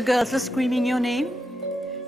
The girls are screaming your name.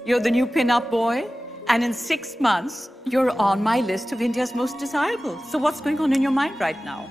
You're the new pin-up boy. And in six months, you're on my list of India's most desirable. So what's going on in your mind right now?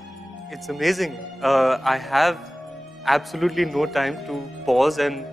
It's amazing. Uh, I have absolutely no time to pause and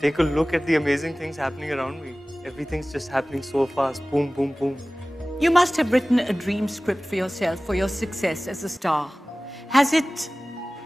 take a look at the amazing things happening around me. Everything's just happening so fast. Boom, boom, boom. You must have written a dream script for yourself for your success as a star. Has it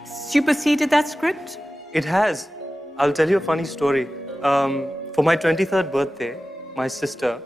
superseded that script? It has. I'll tell you a funny story. Um, for my 23rd birthday, my sister,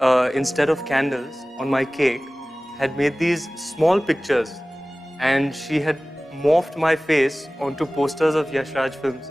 uh, instead of candles on my cake, had made these small pictures and she had morphed my face onto posters of Yash Raj films.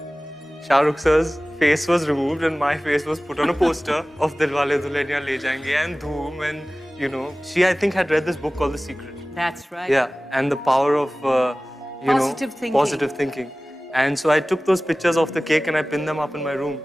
Shah Rukh sir's face was removed and my face was put on a poster of Dilwale Dulhaniya Le Jayenge and Dhoom and, you know, she I think had read this book called The Secret. That's right. Yeah, and the power of, uh, you Positive know, thinking. positive thinking. And so I took those pictures of the cake and I pinned them up in my room.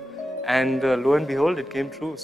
And uh, lo and behold, it came true.